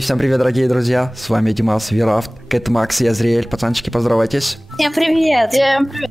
Всем привет, дорогие друзья! С вами Димас, Вирафт, Кэт Макс и Азриэль. Пацанчики, поздоровайтесь. Всем привет! Всем привет.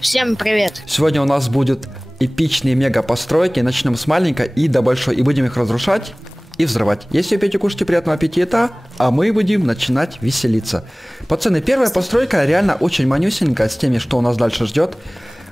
Всем привет! Сегодня у нас будут эпичные мега постройки. Начнем с маленькой и до большой. И будем их разрушать и взрывать. Если пейте, кушайте приятного аппетита, а мы будем начинать веселиться. Пацаны, первая постройка реально очень манюсенькая с теми, что у нас дальше ждет.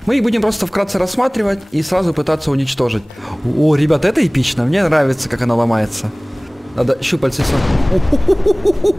Мы их будем просто вкратце рассматривать и сразу пытаться уничтожить. О, ребят, это эпично. Мне нравится, как она ломается. Надо щупальцы сам.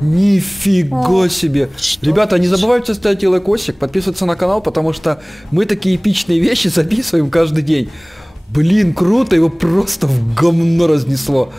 Нифига себе. Ребята, не забывайте ставить лайкосик, подписываться на канал, потому что мы такие эпичные вещи записываем каждый день. Блин, круто, его просто в говно разнесло.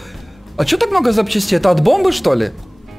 А что так много запчастей? Это от бомбы, что ли?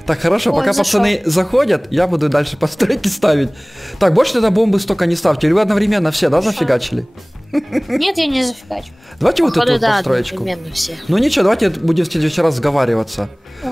Так, хорошо, Ой, пока зашел. пацаны заходят, я буду дальше постройки ставить. Так, больше тогда бомбы столько не ставьте. Или вы одновременно все, да, зафигачили? Нет, я не зафигачу. Давайте вот эту Походу, вот да, построечку. все. Ну ничего, давайте будем в следующий раз сговариваться.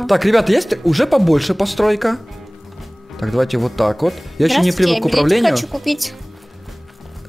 Так, ребята, есть уже побольше постройка. Так, давайте вот так вот. Я еще не привык к управлению. хочу купить.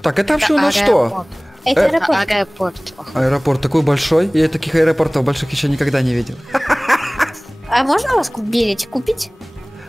Так, это вообще у нас что? аэропорт. Это Э, аэропорт. Аэропорт. походу. Аэропорт такой большой. Я таких аэропортов больших еще никогда не видел. А можно у вас ку- билет купить?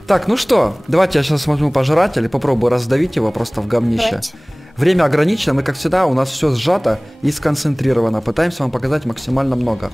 Так, ну что, давайте я сейчас возьму пожиратель и попробую раздавить его просто в говнище. Давайте. Время ограничено, мы как всегда, у нас все сжато и сконцентрировано. Пытаемся вам показать максимально много.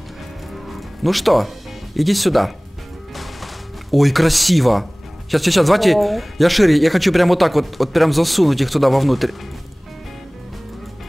Ну что, иди сюда. Ой, красиво. Сейчас, сейчас, сейчас, давайте, я шире, я хочу прям вот так вот, вот прям засунуть их туда вовнутрь.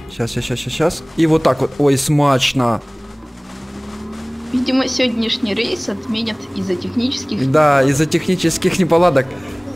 Сейчас, сейчас, сейчас, сейчас. И вот так вот. Ой, смачно. Видимо, сегодняшний рейс отменят из-за технических... Да, из-за технических неполадок.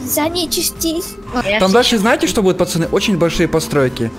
За нечистись. Там дальше знаете, что будет, пацаны? Очень большие постройки.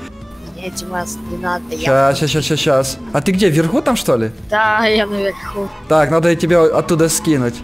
Нет, Димас, не надо. Я... Сейчас, сейчас, сейчас, сейчас. А ты где, вверху там, что ли? Да, я наверху. Так, надо тебя оттуда скинуть.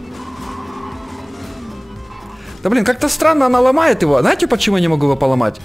Да блин, как-то странно она ломает его. Знаете, почему я не могу его поломать?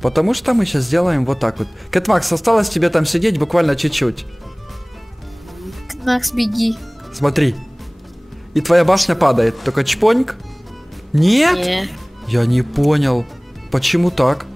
Потому что мы сейчас сделаем вот так вот. Кэтмакс, осталось тебе там сидеть буквально чуть-чуть. Макс, беги. Смотри. И твоя башня падает. Только чпоньк. Нет? Не. Я не понял. Почему так?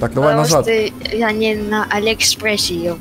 Так, давай Потому назад. что я не на Алиэкспрессе ее.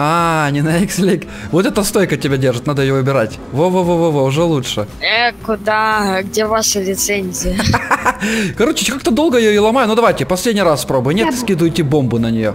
А, не на X-Link. Вот эта стойка тебя держит, надо ее выбирать. Во-во-во-во, уже лучше. Э, куда? Где ваша лицензия? Короче, как-то долго я ее ломаю. Ну давайте, последний раз спробуй. Нет, скидывайте бомбу на нее.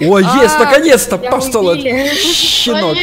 Ой, есть, А, наконец-то тебя пошел щенок.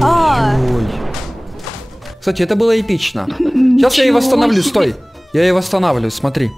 Ой-ой-ой. Кстати, это было эпично. Сейчас я ее Ничего восстановлю, себе. стой. Я ее восстанавливаю, смотри.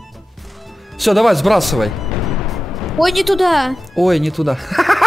Все, давай, сбрасывай. Ой, не туда. Ой, не туда.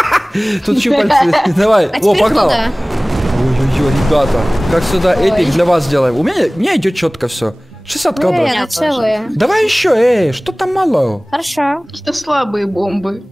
Тут щупальцы. Давай, А о, погнал. Ой-ой-ой, ребята. Как сюда эпик для вас сделаем. У меня, у меня идет четко все. 60 кадров. А. Давай еще, эй, что там мало? Хорошо. Какие-то слабые бомбы.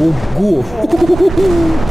Ого.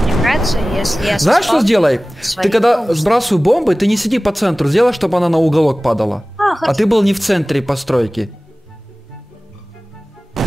Мне нравится, если я Знаешь, что сделай? Ты когда бомбы. сбрасывай бомбы, ты не сиди по центру, сделай, чтобы она на уголок падала. А, А ты был не в центре постройки.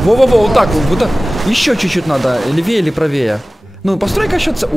Во-во-во, вот так вот, вот так. Еще чуть-чуть надо, левее или правее. Ну, постройка еще ц...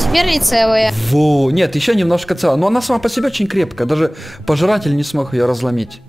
Теперь не целые. Во, нет, еще немножко целая. Но она сама по себе очень крепкая, даже пожиратель не смог ее разломить.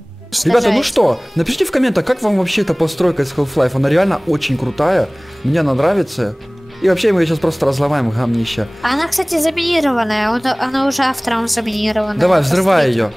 Ребята, ну что, напишите в комментах, как вам вообще эта постройка из Half-Life. Она реально очень крутая, мне она нравится. И вообще мы ее сейчас просто разломаем в гамнище. Она, кстати, заминированная. Он- Она уже автором заминирована. Давай, взрывай ее.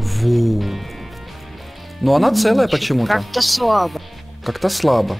Во. Ну она целая почему-то. Как-то слабо. Как-то слабо.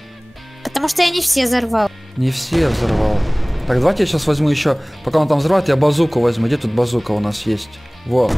Потому что я не все взорвал. Не все взорвал. Так, давайте я сейчас возьму еще, пока он там взрывает, я базуку возьму. Где тут базука у нас есть? Во.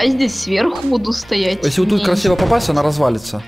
А здесь сверху буду стоять. Если вот тут красиво попасть, она развалится.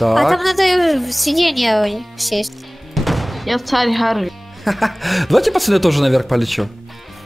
А Так. там надо в сиденье сесть. Я царь горы. Давайте, пацаны, тоже наверх полечу.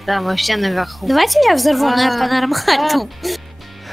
Да, мы все наверху. Давайте я взорву на А. по-нормальному.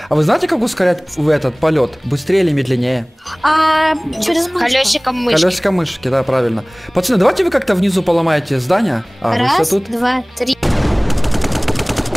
А вы знаете, как ускорять в этот полет? Быстрее или медленнее? А через мышку. Колесиком мышки. Колесико мышки, да, правильно. Пацаны, давайте вы как-то внизу поломаете здание. А, Раз, два, три.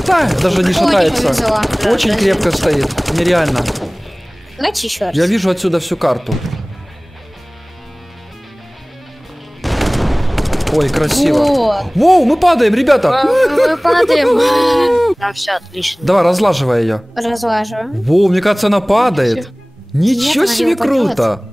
Да, даже не шатается. Да, Очень подожди. крепко стоит. Нереально. Давайте еще раз. Я вижу отсюда всю карту. Ой, красиво. Вот. Воу, мы падаем, ребята! Мы падаем. Да, все отлично. Давай, разлаживай ее. Разлаживаем. Воу, мне кажется, она падает. Ничего Нет, себе круто.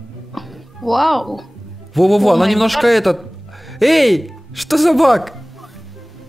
Вау. Во-во-во, она немножко этот... Эй, что за баг?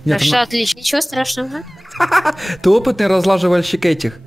Нет, что отлично. Ничего страшного. ты опытный разлаживальщик этих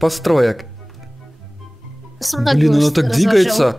построек. Блин, она уже так разложил. двигается.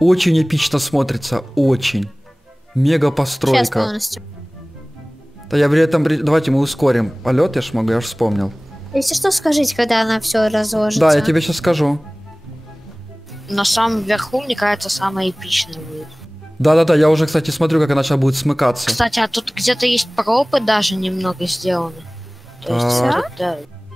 Очень эпично смотрится. Очень. Мега постройка. Да я при этом... Давайте мы ускорим полет, я ж могу, я ж вспомнил. Если что, скажите, когда она все разложится. Да, я тебе сейчас скажу. На самом верху, мне кажется, самое эпичное будет. Да-да-да, я уже, кстати, смотрю, как она сейчас будет смыкаться. Кстати, а тут где-то есть пропы даже немного сделаны. То есть, тут, да.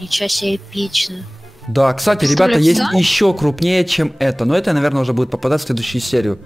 Ничего себе эпично. Да, кстати, ребята, есть еще крупнее, чем это. Но это, наверное, уже будет попадать в следующую серию.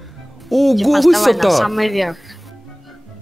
Ого, Типа, на высота! самый верх.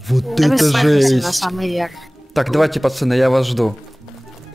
Вот Давай это на жесть! самый верх. Так, давайте, пацаны, я вас жду.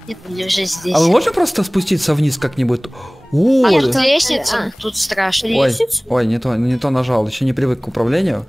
Нет, уже здесь. А мы можем просто спуститься вниз как-нибудь? О, А тут лестница, а. тут страшно. ой, ой, не то, не то нажал, еще не привык к управлению.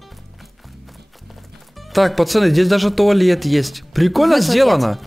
Так, пацаны, здесь даже туалет есть. Прикольно сделано.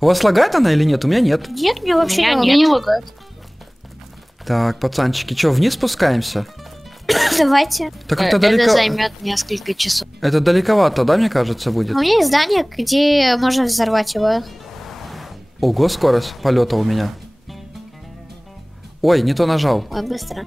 У вас лагает она или нет? У меня нет. Нет, мне вообще меня не Мне не лагает. Так, пацанчики, что, вниз спускаемся? Давайте. Так Э, это Это далеко... займет несколько часов. Это далековато, да, мне кажется, будет? У меня есть здание, где можно взорвать его. Ого, скорость полета у меня. Ой, не то нажал. Ой, быстро.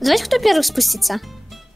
Давайте кто первый спустится?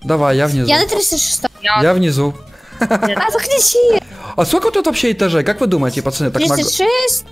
Давай, я внизу. Я на 36 Я, Я внизу. А, подожди. А сколько тут вообще этажей? Как вы думаете, пацаны? Так на... 36?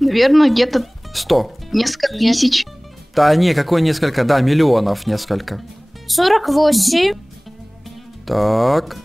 Наверное, где-то 100. несколько тысяч. Да не, какой несколько? Да, миллионов несколько. 48. Так.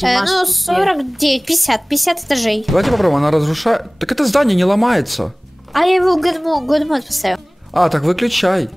Э, ну, Димас, 49, 50. 50 этажей. Давайте попробуем, она разрушает. Так это здание не ломается. А я его годмод, годмод поставил. А, так выключай.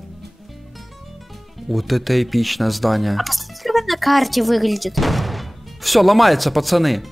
Вот это эпичное здание. А посмотрите, как на карте выглядит. Все, ломается, пацаны.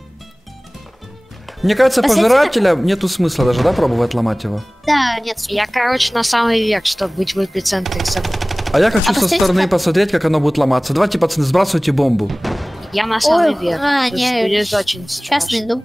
Мне кажется, Посмотрите, пожирателя нету смысла даже, да, пробовать ломать его. Да, нет. Я, короче, на самый верх, чтобы быть в эпицентре. А я хочу А со стороны как- посмотреть, как оно будет ломаться. Давайте, пацаны, сбрасывайте бомбу. Я на самый Ой, верх. а, не, очень Сейчас найду.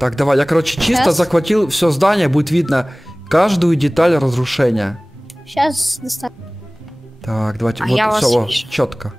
Так, давай, я, короче, чисто Сейчас. захватил все здание, будет видно каждую деталь разрушения. Сейчас достану. Так, давайте, А вот, все, вижу. четко.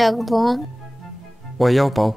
Так, бом. Ой, я упал.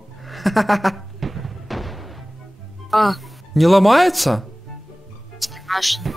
А, Не ломается? страшно.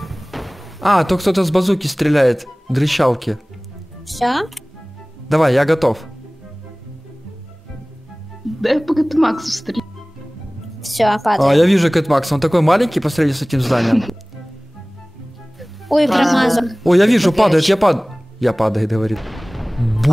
А, то кто-то с базуки стреляет. Дрещалки. Все. Давай, я готов. Дай пока ты Максу стрелять. Все, А, падает. я вижу Кэт Макс, он такой маленький по сравнению с этим зданием. Ой, промазал. Ой, я вижу, падает, я пад... Я падает, говорит. Бу.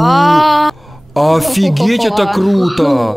А, Офигеть, это круто!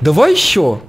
Давай еще.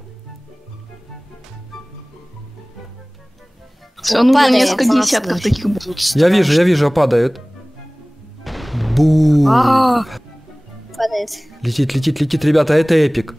Он уже падает. несколько Классно. десятков таких. Тут Я вижу, я вижу, падает. Бу. А, падает. Летит, летит, летит, ребята, это эпик.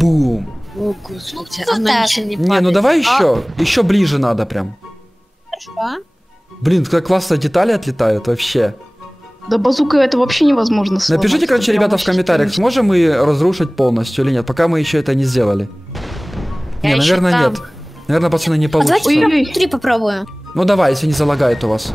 Бум. О, господи, Ну, оно так. ничего не Не, ну падает. давай А, еще. Еще ближе надо прям. Хорошо. Блин, как классно детали отлетают вообще. Да базука это вообще невозможно сломать. Напишите, короче, ребята, в комментариях, сможем мы разрушить полностью или нет, пока мы еще это не сделали. Я не, наверное, там. нет. Наверное, пацаны, не А давайте получится. Внутри попробуем. Ну давай, если не залагает у вас.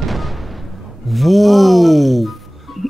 Воу!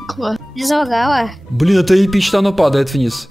Класс. Не залагала. Блин, это эпично, оно падает вниз.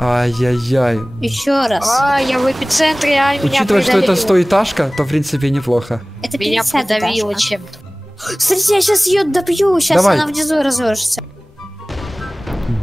Ай-яй-яй. Еще раз. А, я в эпицентре, а меня Учитывая, что это стоэтажка, то в принципе неплохо. Это Меня 50 придавило этажка. чем-то. Смотрите, я сейчас ее добью. Сейчас Давай. она внизу разложится.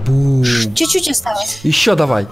Бум. Чуть-чуть осталось. Еще давай.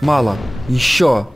Мало. Еще.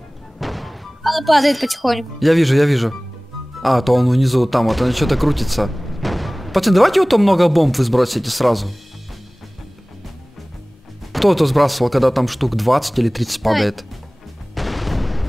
Она падает потихоньку. Я вижу, я вижу. А, то он внизу там, вот он что-то крутится. Пацаны, давайте вот то много бомб вы сбросите сразу. Кто это сбрасывал, когда там штук 20 или 30 падает?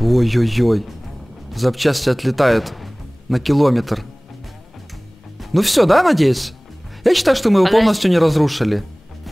Ой-ой-ой. Запчасти отлетают на километр. Ну все, да, надеюсь? Я считаю, что мы его Подожди. полностью не разрушили.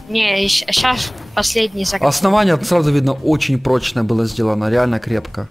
Не, сейчас последний закат. Основание сразу видно очень прочное было сделано, реально крепко.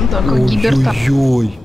Ну да, как гиберта. Ой-ой-ой.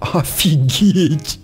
Офигеть.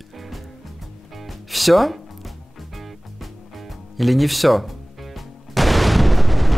Все? Или не все?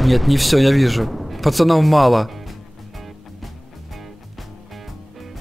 Нет, не все, я вижу. Пацанов мало.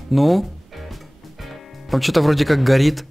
Ну? Там что-то вроде как горит.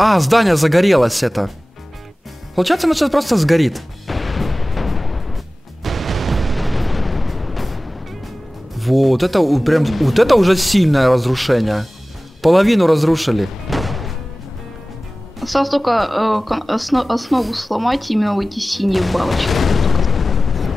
А, здание загорелось это. Получается, оно сейчас просто сгорит. Вот это прям, вот это уже сильное разрушение. Половину разрушили. Осталось только э, основу сломать именно вот эти синие балочки.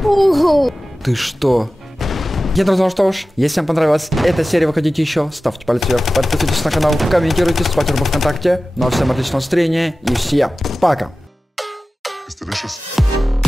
Ого! Ты что? Я друзья, что ж, если вам понравилась эта серия, вы хотите еще, ставьте палец вверх, подписывайтесь на канал, комментируйте, ставьте рубу ВКонтакте. Ну а всем отличного настроения и всем пока! Delicious.